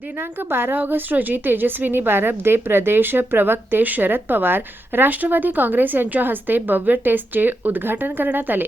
दिनांक बारा ऑगस्ट रोजी तेजस्विनी बारबदे प्रदेश प्रवक्ते शरद पवार राष्ट्रवादी काँग्रेस यांच्या हस्ते भव्य टेस्टचे उद्घाटन करण्यात आले.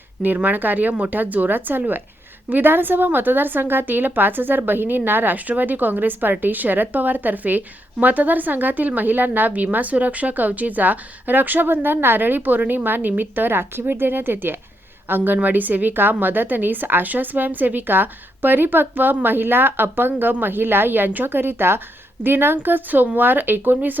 निर्माण कार्य मोठ्या जोरात चालू आहे. विधानसभा मतदारसंघातील पाच हजार बहिणींना राष्ट्रवादी काँग्रेस पार्टी शरद पवारतर्फे मतदारसंघातील महिलांना विमा सुरक्षा कवचीचा रक्षाबंधन नारळी पौर्णिमा निमित्त राखी भेट देण्यात येते आहे. अंगणवाडी सेविका मदतनीस आशा स्वयंसेविका परिपक्व महिला अपंग महिला यांच्याकरिता दिनांक सोमवार एकोणवीस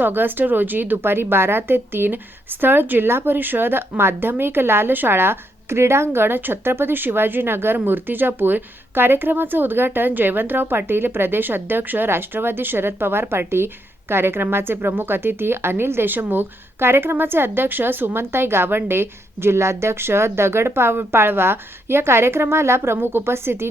ऑगस्ट रोजी दुपारी बारा ते तीन स्थळ जिल्हा परिषद माध्यमिक लाल शाळा क्रीडांगण छत्रपती शिवाजीनगर मूर्तिजापूर. कार्यक्रमाचं उद्घाटन जयवंतराव पाटील प्रदेश अध्यक्ष राष्ट्रवादी शरद पवार पाटील कार्यक्रमाचे प्रमुख अतिथी अनिल देशमुख कार्यक्रमाचे अध्यक्ष सुमनताई गावंडे जिल्हाध्यक्ष दगड पाव पाळवा या कार्यक्रमाला प्रमुख उपस्थिती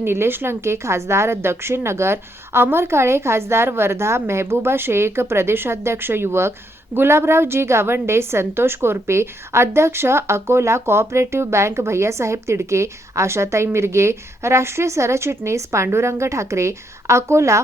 निलेश लंके खासदार दक्षिण नगर अमर काळे खासदार वर्धा मेहबूबा शेख प्रदेशाध्यक्ष युवक गुलाबराव जी गावंडे संतोष कोरपे अध्यक्ष अकोला कोऑपरेटिव्ह बँक भैयासाहेब तिडके आशाताई मिरगे राष्ट्रीय सरचिटणीस पांडुरंग ठाकरे अकोला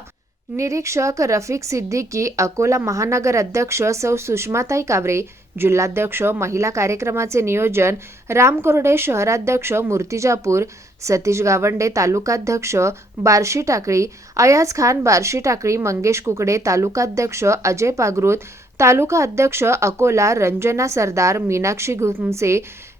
निरीक्षक रफिक सिद्दीकी अकोला महानगर अध्यक्ष सौ सुषमाताई कावरे जिल्हाध्यक्ष महिला कार्यक्रमाचे नियोजन राम कोरडे शहराध्यक्ष मूर्तिजापूर सतीश गावंडे तालुकाध्यक्ष बार्शी टाकळी अयाज खान बार्शी टाकळी मंगेश कुकडे तालुकाध्यक्ष अजय पागृत तालुका अध्यक्ष अकोला रंजना सरदार मीनाक्षी घुमसे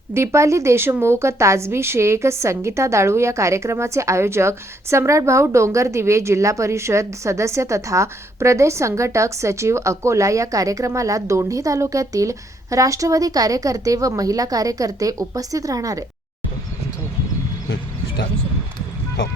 दीपाली देशमुख ताजबी शेख संगीता दाळू या कार्यक्रमाचे आयोजक सम्राट भाऊ डोंगर दिवे जिल्हा परिषद सदस्य तथा प्रदेश संघटक सचिव अकोला या कार्यक्रमाला दोन्ही तालुक्यातील राष्ट्रवादी कार्यकर्ते व महिला कार्यकर्ते उपस्थित राहणार आहेत. हो.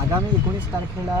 आगामी एकोणीस तारखेला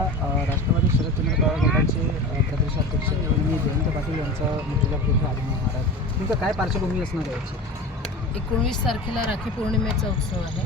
राष्ट्रवादी शरदचंद्र पवार गटाचे अ, प्रदेशाध्यक्ष मी जयंत पाटील यांचा मूर्तिजापूर पूर्ण आगमन होणार आहे तुमचं काय पार्श्वभूमी असणार आहे याची? एकोणवीस तारखेला राखी पौर्णिमेचा उत्सव आहे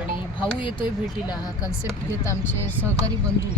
आणि भाऊ येतोय भेटीला. हा कन्सेप्ट घेत आमचे सहकारी बंधू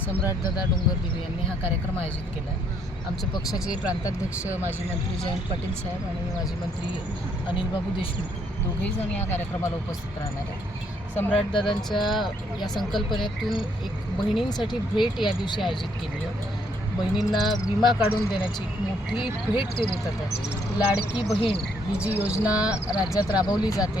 सम्राट दादा डोंगरदेवी यांनी हा कार्यक्रम आयोजित केला आहे. आमच्या पक्षाचे प्रांताध्यक्ष माजी मंत्री जयंत पाटील साहेब आणि माजी मंत्री अनिलबाबू देशमुख. दोघेही जण या कार्यक्रमाला उपस्थित राहणार आहेत. सम्राटदादांच्या या संकल्पनेतून एक बहिणींसाठी भेट या दिवशी आयोजित केली आहे. बहिणींना विमा काढून देण्याची मोठी भेट ते देतात आहे लाडकी बहीण ही जी योजना राज्यात राबवली जाते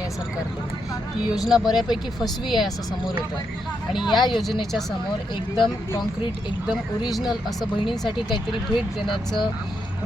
या सरकारकडून ती योजना बऱ्यापैकी फसवी आहे असं समोर येतं. आहे आणि या योजनेच्या समोर एकदम कॉन्क्रीट एकदम ओरिजिनल असं बहिणींसाठी काहीतरी भेट देण्याचं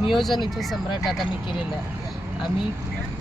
नियोजन इथे सम्राटदादांनी केलेलं आहे. आम्ही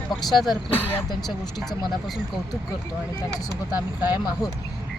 पक्षातर्फे या त्यांच्या गोष्टीचं मनापासून कौतुक करतो आणि त्यांच्यासोबत आम्ही कायम आहोत.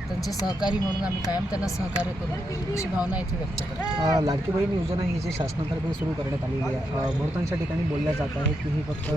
त्यांचे सहकारी म्हणून आम्ही कायम त्यांना सहकार्य करू अशी भावना इथे व्यक्त करतो. लाडकी बहीण योजना ही जी शासनातर्फे सुरू करण्यात आलेली आहे अ, बहुतांशच्या ठिकाणी बोलल्या जात आहे की ही फक्त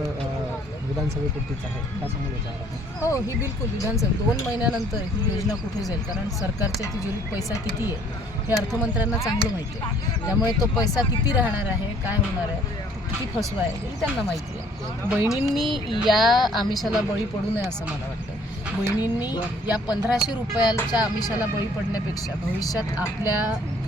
विधानसभेपुरतीच आहे. काय सांगू हो ही बिलकुल विधानसभा दोन महिन्यानंतर ही योजना कुठे जाईल? कारण सरकारच्या तिजोरीत पैसा किती आहे हे अर्थमंत्र्यांना चांगलं माहिती आहे. त्यामुळे तो पैसा किती राहणार आहे काय होणार आहे किती फसवा आहे हे त्यांना माहिती आहे. बहिणींनी या आमिषाला बळी पडू नये असं मला वाटतं. बहिणींनी या पंधराशे रुपयाच्या आमिषाला बळी पडण्यापेक्षा भविष्यात आपल्या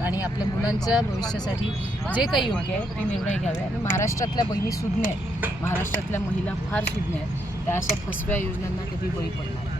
आणि आपल्या मुलांच्या भविष्यासाठी जे काही योग्य आहे ते निर्णय घ्यावे. आणि महाराष्ट्रातल्या बहिणी सुज्ञ आहेत. महाराष्ट्रातल्या महिला फार सुज्ञ आहेत. त्या अशा फसव्या योजनांना कधी बळी पडणार?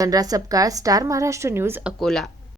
Dhanraj Sapkal star Maharashtra news Akola.